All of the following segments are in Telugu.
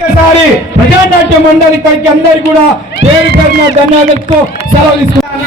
ఒక్కసారి ప్రజానాట్య మండలి కలిగి అందరు కూడా పేరు పేరున ధన్యవాదాలతో సెలవు తీసుకున్నారు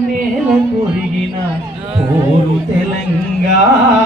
నేల కొరిగిన పోరు తెలంగాణ.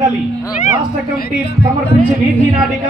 మండలి రాష్ట్ర కమిటీ సమర్పించే వీధి నాటిక.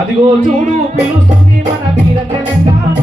అదిగో చూడు పిలుస్తుంది మన వీర తెలంగాణ.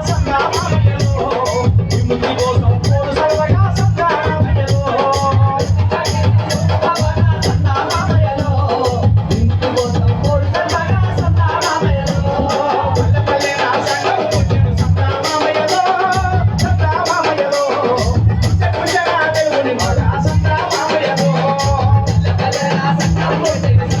fuerte, gracias.